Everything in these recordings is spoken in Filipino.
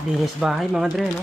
Linis bahay mga dre, no?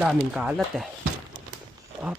Daming kalat eh. Up.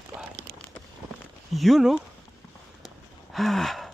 Yun, no? Ah.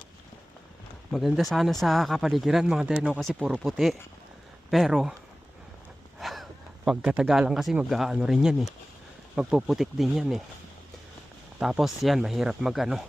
Maganda sana sa kapaligiran mga dre, no? Kasi puro puti. Pero, pagkatagalan kasi mag-ano rin yan eh. Magpuputik din yan eh. Tapos yan, mahirap mag ano.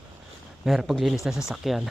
Mahirap paglinis na sasakyan.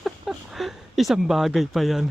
Isang bagay pa yan.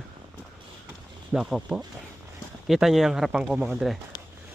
Nako po. Kita niyo yung harapan ko mga dre.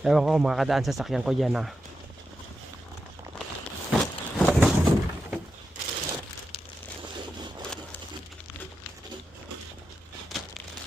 Ewan ko kung makakadaan sa sakyan ko dyan ah.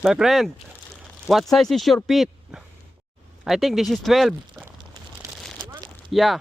My friend, what size is your feet? I think this is 12. Yeah.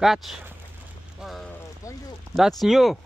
Catch. you. That's new.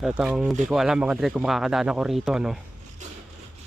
Itong hindi ko alam mga dre kung makakadaan ako rito no.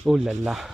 Oh lala.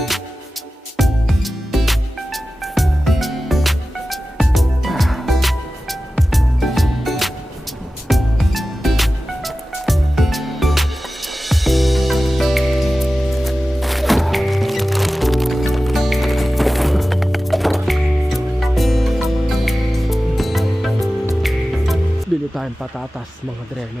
Tayong patatas mga dreno.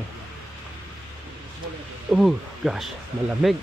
Oh gosh, malamig.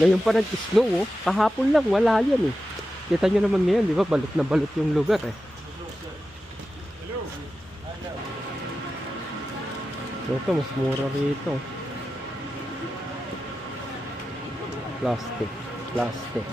Ngayon pa nag-snow oh. Kahapon lang, wala yan eh. Kita nyo naman ngayon, di ba? Balot na balot yung lugar eh. Ito, mas mura rito. Plastic. Plastic.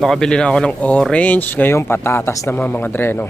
Nakabili na ako ng orange. Ngayon, patatas naman mga dreno.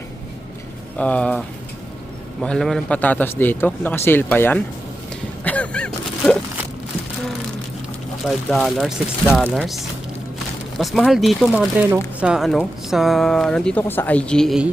Ah, mahal naman ng patatas dito. Naka-sale pa yan. $5, $6. Mas mahal dito mga dreno sa ano, sa nandito ko sa IGA.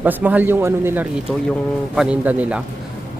Mas mahal yung ano nila rito, yung paninda nila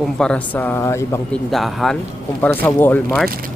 kumpara sa ibang tindahan, kumpara sa Walmart.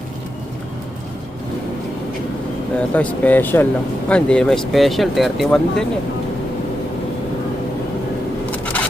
Ito, special lang. Ah, hindi naman special. 31 din eh.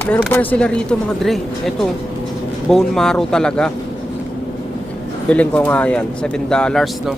Meron pa sila rito mga dre. Ito, bone marrow talaga. Biling ko nga yan. 7 dollars, no?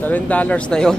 7 dollars na yon.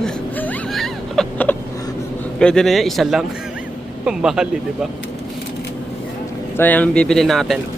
Pwede na yan, isa lang. Ang Mahal eh, di ba? So, yan bibili natin.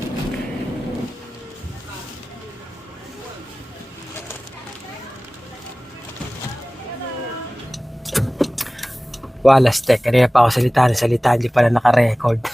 Walas tek. Kanina pa ako salita ng salita, hindi pala naka-record.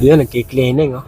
Yun, nagki-cleaning, oh.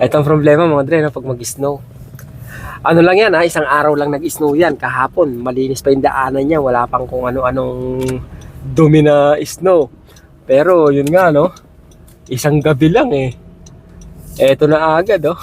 Ito ang problema mga dre, no, pag mag-snow. Ano lang yan, ha? Isang araw lang nag-snow yan. Kahapon, malinis pa yung daanan niya. Wala pang kung ano-anong dumi na snow. Pero, yun nga, no? Isang gabi lang, eh. Eto na agad, oh.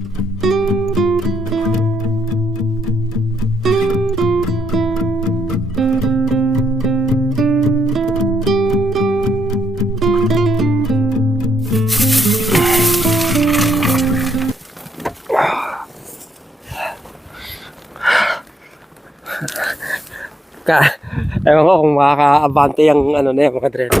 Ka ewan ko kung makaka-abante yung ano na yan mga dreno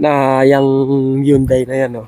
na yung Hyundai na yan no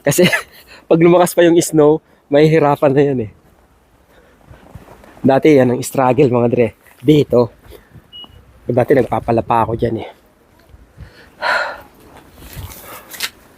kasi pag lumakas pa yung snow may hirapan na yan eh. Dati yan ang struggle mga dre. Dito dati nagpapalapa ako dyan eh.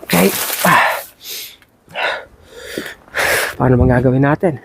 Okay. Paano magagawin natin?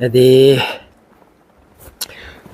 Edi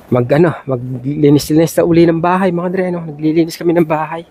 mag ano, maglinis-linis sa uli ng bahay mga dre, no? Naglilinis kami ng bahay.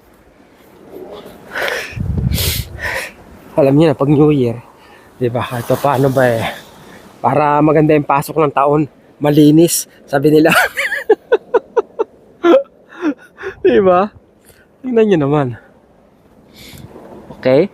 alam niyo na pag New Year, 'di ba? Kahit pa paano ba eh para maganda yung pasok ng taon, malinis, sabi nila. 'Di ba? Tingnan niyo naman. Okay?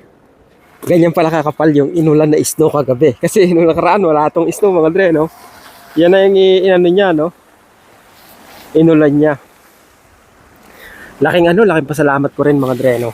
Ganyan pala kakapal yung inulan na snow kagabi. Kasi nung nakaraan wala tong snow mga dre, no? Yan na yung inano niya, no? Inulan niya. Laking ano, laking pasalamat ko rin mga dre, no?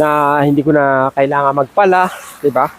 Na hindi ko na kailangan magpala, 'di ba?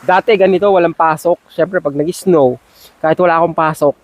Dati ganito, walang pasok. Siyempre pag nag-snow, kahit wala akong pasok,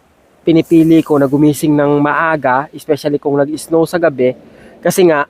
pinipili ko na gumising ng maaga, especially kung nag-snow sa gabi, kasi nga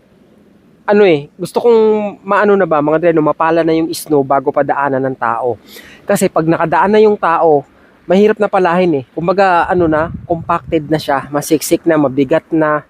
ano eh, gusto kong maano na ba, mga dre, no, mapala na yung snow bago pa daanan ng tao. Kasi pag nakadaan na yung tao, mahirap na palahin eh. Kumbaga, ano na, compacted na siya, masiksik na, mabigat na.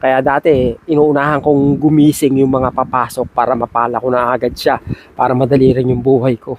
Kaya dati, inuunahan kong gumising yung mga papasok para mapala ko na agad siya, para madali rin yung buhay ko.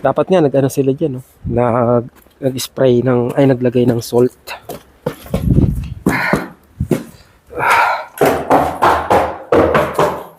Dapat nga, nag-ano sila dyan, no? Nag, nag-spray ng, ay, naglagay ng salt.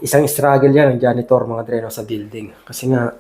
isang struggle yan ng janitor mga dreno sa building. Kasi nga,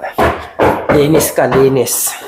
linis ka, linis.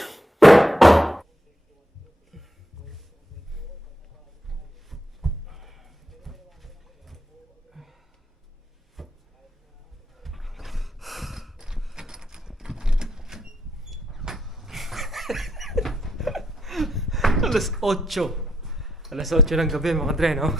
Alas 8. Alas 8 ng gabi mga dreno.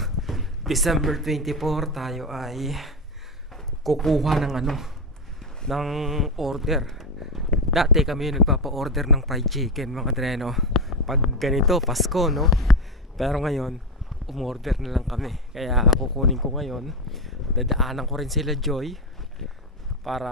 December 24 tayo ay kukuha ng ano ng order dati kami nagpapa-order ng fried chicken mga dreno pag ganito Pasko no? Pero ngayon umorder na lang kami. Kaya kukunin ko ngayon. Dadaanan ko rin sila Joy para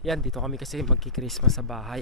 yan dito kami kasi magki-Christmas sa bahay.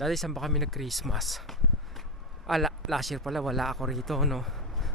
Dati saan ba kami nag-Christmas? Ah, la- last year pala wala ako rito no?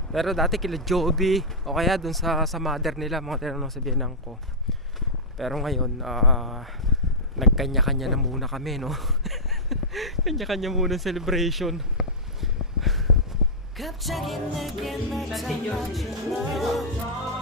Pero dati kila Joby o kaya dun sa, sa mother nila mga tinanong sabihin ko. Pero ngayon, ah nagkanya-kanya na muna kami, no? Kanya-kanya muna celebration. Kapchagin na ginagawa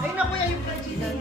Ay, naku, yan yung kajinin.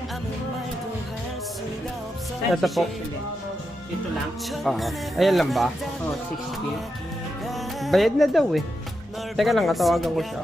Ito po. Ito lang? Oo. Ayan lang ba? Oo, oh, 60. Bayad na daw eh. Teka lang, katawagan ko siya.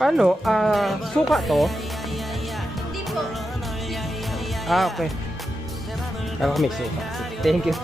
Ano? Ah, uh, suka to? Hindi po. Ah, okay. Kala ko may suka. Thank you.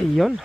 Iyon.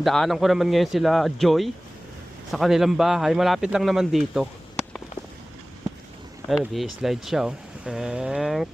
Daanan ko naman ngayon sila Joy sa kanilang bahay. Malapit lang naman dito. Ayun, nag-slide siya oh. And...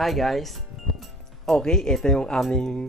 Hi guys. Okay, ito yung aming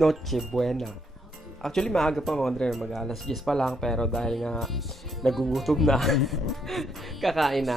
Noche Buena. Actually, maaga pa mga mag alas 10 pa lang, pero dahil nga nagugutom na, kakain na.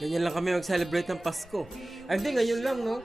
Ganyan lang kami mag-celebrate ng Pasko. Ay, hindi, ngayon lang, no?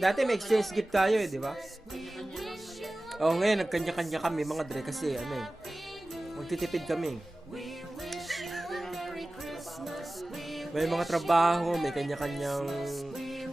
Dati may exchange gift tayo eh, di ba? Oo, ngayon nagkanya-kanya kami mga Dre kasi ano eh. Magtitipid kami. May mga trabaho, may kanya-kanyang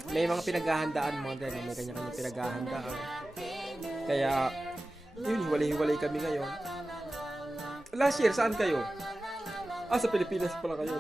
may mga pinaghahandaan mga no? may kanya-kanyang pinaghahandaan. Kaya yun, hiwalay-hiwalay kami ngayon. Last year, saan kayo? Ah, sa Pilipinas pala kayo.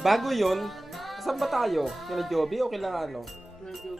Bago yun, saan ba tayo? Kila Joby o kila ano?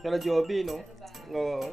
Kila Joby, no? Oo.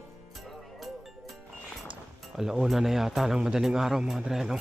Alauna na yata ng madaling araw mga dre, no?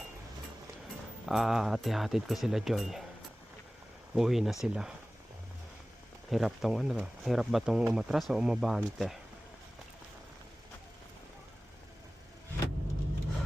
Ah, ati-hatid ko sila Joy. Uwi na sila. Hirap tong ano, hirap ba tong umatras o umabante?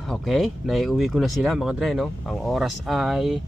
Okay, naiuwi ko na sila mga dre, no? Ang oras ay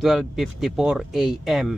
12.54 a.m.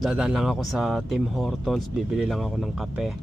Dadaan lang ako sa Tim Hortons, bibili lang ako ng kape.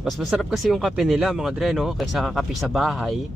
Mas masarap kasi yung kape nila mga dre no kaysa kape sa bahay.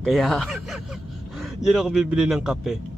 Kaya yun ako bibili ng kape.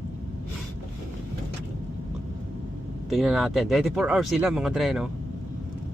Tingnan natin. 24 hours sila mga dre no.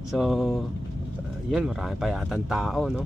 So uh, yun marami pa yatang tao no.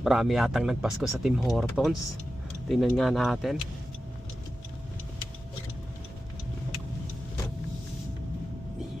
Marami yatang nagpasko sa Tim Hortons. Tingnan nga natin.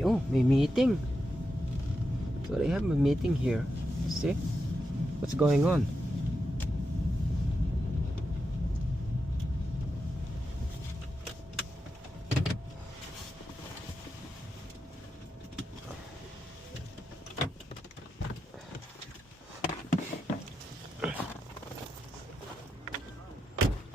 Yo, may meeting. So they have a meeting here. See? What's going on?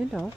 Nila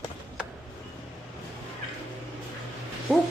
oh.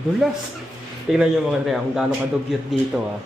Dulas! Tingnan nyo mga Andrea kung gaano kadugyot dito ah.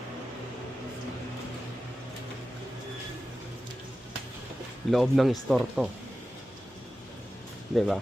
Loob ng store to. Diba?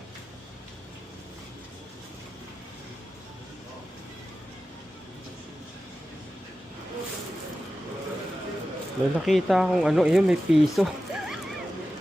May nakita akong ano, ayun may piso.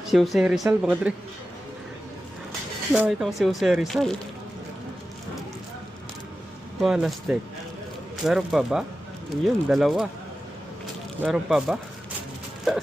Si Jose Rizal mga Dre. Nakita ko si Jose Rizal. Wala steak. Meron pa ba? Yun, dalawa. Meron pa ba?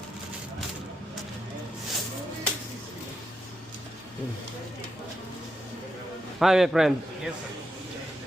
Hi, my friend. Yes, sir.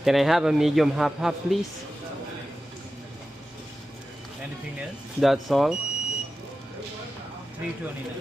Can I have a medium half half, please? Anything else? That's all. 329.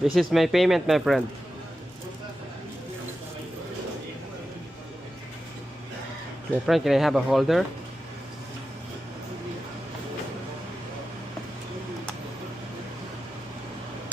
This is my payment, my friend. My friend, can I have a holder?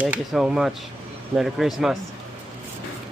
Thank you so much. Merry Christmas.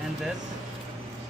And this?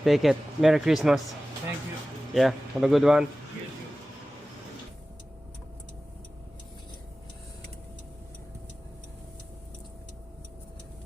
Take it. Merry Christmas. Thank you. Yeah, have a good one.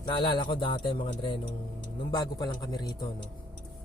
Naalala ko dati mga Dre, nung, nung bago pa lang kami rito, no?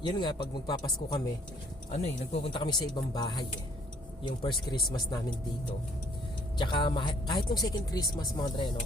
Yun nga, pag magpapasko kami, ano eh, nagpupunta kami sa ibang bahay eh. Yung first Christmas namin dito. Tsaka kahit yung second Christmas mga Dre, no?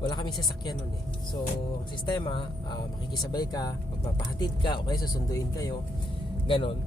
Wala kami sasakyan nun eh. So, ang sistema, ah, makikisabay ka, magpapahatid ka, o kaya susunduin kayo. Ganon.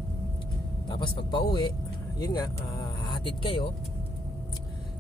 Tapos pag pauwi, yun nga, ah, hahatid kayo.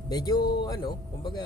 Medyo ano, kumbaga,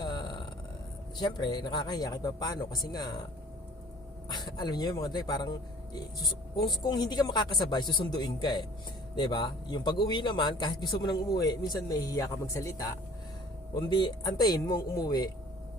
syempre, nakakahiya kahit pa paano kasi nga, alam niyo yung mga dre, parang, kung, kung hindi ka makakasabay, susunduin ka eh. 'Di ba? Yung pag-uwi naman, kahit gusto mo nang umuwi, minsan nahihiya ka magsalita. Kundi, antayin mong umuwi,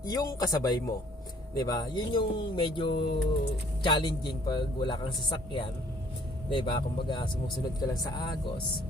yung kasabay mo. 'Di ba? Yun yung medyo challenging pag wala kang sasakyan. 'Di ba? Kumbaga, sumusunod ka lang sa agos.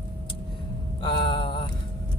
Ah,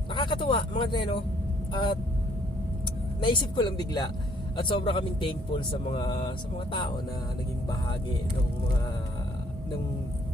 nakakatuwa mga dre, no? At naisip ko lang bigla at sobra kaming thankful sa mga sa mga tao na naging bahagi ng mga ng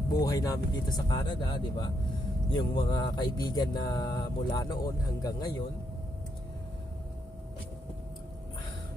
buhay namin dito sa Canada, 'di ba? Yung mga kaibigan na mula noon hanggang ngayon.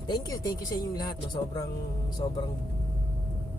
Thank you, thank you sa inyong lahat, no. Sobrang sobrang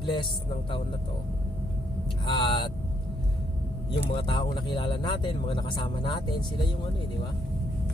blessed ng taon na 'to. At yung mga taong nakilala natin, mga nakasama natin, sila yung ano eh, di ba?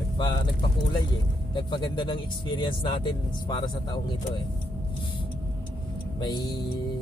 Nagpa, nagpakulay eh. Nagpaganda ng experience natin para sa taong ito eh. May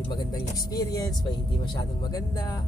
magandang experience, may hindi masyadong maganda.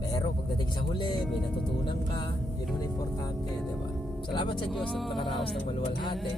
Pero pagdating sa huli, may natutunan ka. Yun ang importante, di ba? Salamat sa Diyos at nakaraos ng maluwalhati.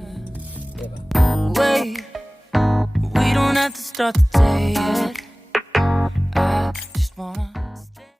Di ba? We don't have to start the day yet.